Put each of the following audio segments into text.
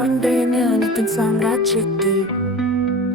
பண்டைய ஞானத்தின் சாம்ராஜ்யத்தில்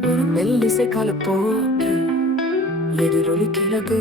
ஒரு மெல்லிசை கலப்போக்கு எதிரொலிக்கிறது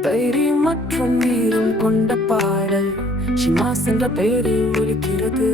தைரியம் மற்றும் வீரம் கொண்ட பாடல் ஷிமாஸ் என்ற பெயரில் ஒலிக்கிறது.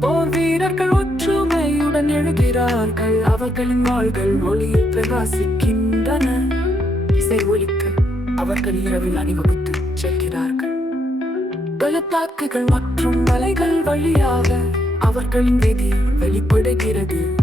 போர் வீரர்கள் ஒற்றுமையுடன் எழுகிறார்கள். அவர்களின் வாழ்கள் ஒளியில் பிரகாசிக்கின்றன. இசை ஒலிக்க அவர்கள் இரவில் அணிவகுத்து செல்கிறார்கள். பள்ளத்தாக்குகள் மற்றும் மலைகள் வழியாக அவர்களின் விதி வெளிப்படுகிறது.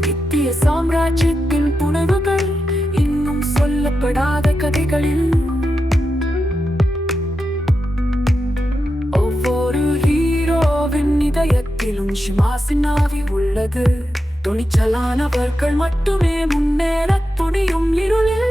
நித்திய சாம்ராஜ்யத்தின் புனவுகள் இன்னும் சொல்லப்படாத கதைகளில். ஒவ்வொரு ஹீரோவின் இதயத்திலும் ஷிமாசினாவி உள்ளது. துணிச்சலானவர்கள் மட்டுமே முன்னேற துணியும் இருளில்.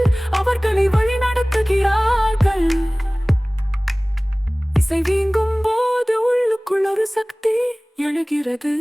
இசை வீங்கும் போது உள்ளுக்குள் ஒரு சக்தி எழுகிறது.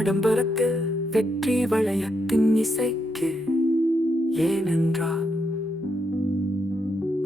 ஆடம்பரத்து வெற்றி வளையத்தின் இசைக்கு ஏனென்றால்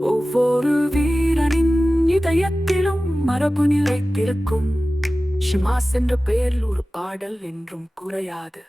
ஒவ்வொரு வீரனின் இதயத்திலும் மரபு நிலைத்திருக்கும் ஷிமாஸ் என்ற பெயரில் ஒரு பாடல் என்றும் குறையாது.